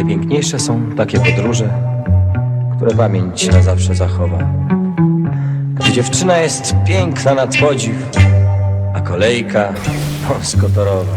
Najpiękniejsze są takie podróże, które pamięć na zawsze zachowa. Gdy dziewczyna jest piękna nad podziw, a kolejka wąskotorowa.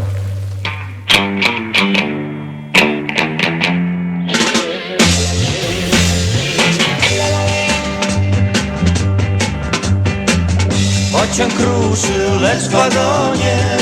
Pociąg ruszył, lecz w wagonie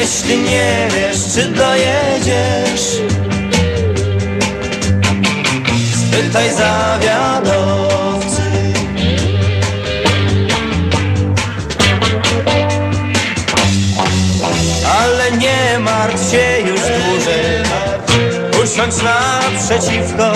Jeśli nie wiesz, czy dojedziesz Spytaj zawiadowcy. Ale nie martw się już dłużej. Usiądź naprzeciwko.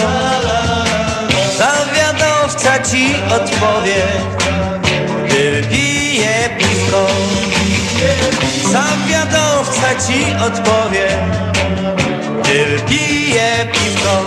Zawiadowca ci odpowie Gdy wypije piwko Zawiadowca ci odpowie. Gdy wypije piwko.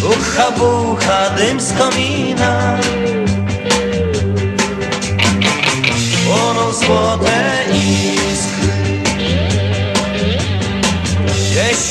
Bucha, bucha, dym z komina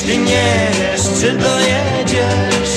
Jeśli nie wiesz, czy dojedziesz?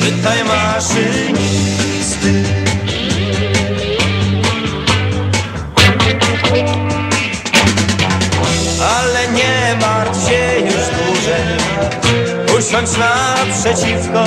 Pytaj maszynisty Ale nie martw się już dłużej. Usiądź naprzeciwko.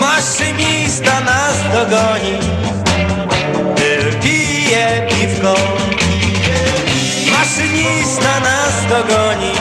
Maszynista nas dogoni Maszynista nas dogoni.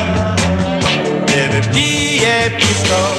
Gdy wypije piwko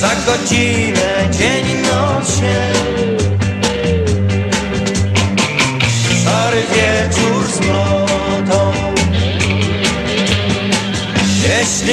Za godzinę,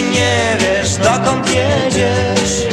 Nie wiesz, dokąd jedziesz?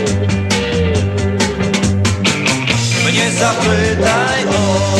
Mnie zapytaj o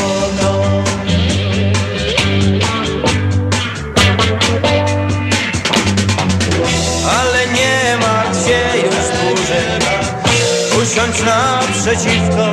Usiądź naprzeciwko.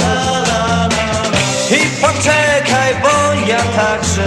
I poczekaj, bo ja także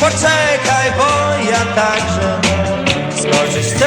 poczekaj, bo ja także skoczyć.